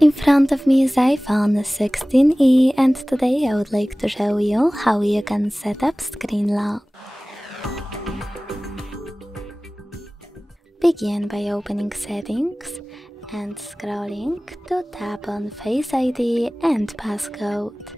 In front of me is iPhone 16e and today I would like to show you how you can set up screen lock. Begin by opening settings and scrolling to tap on Face ID and passcode.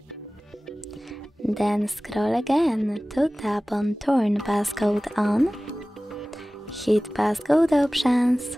Then scroll again to tap on Turn passcode on, hit passcode options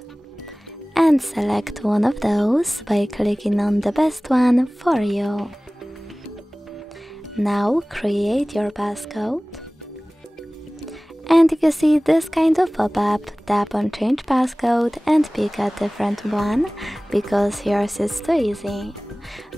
and select one of those by clicking on the best one for you. Now create your passcode. And if you see this kind of pop-up, tap on change passcode and pick a different one because yours is too easy.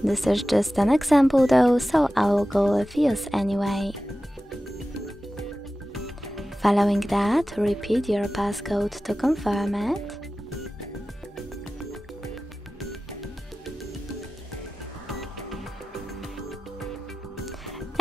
This is just an example though, so I will go with yours anyway. Following that, repeat your passcode to confirm it.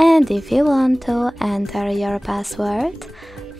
And if you want to enter your password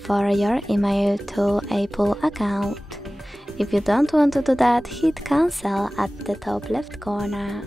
for your email to Apple account. If you don't want to do that, hit cancel at the top left corner.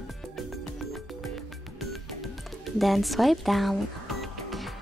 Then swipe down.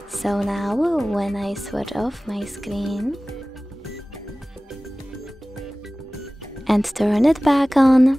So now when I switch off my screen and turn it back on,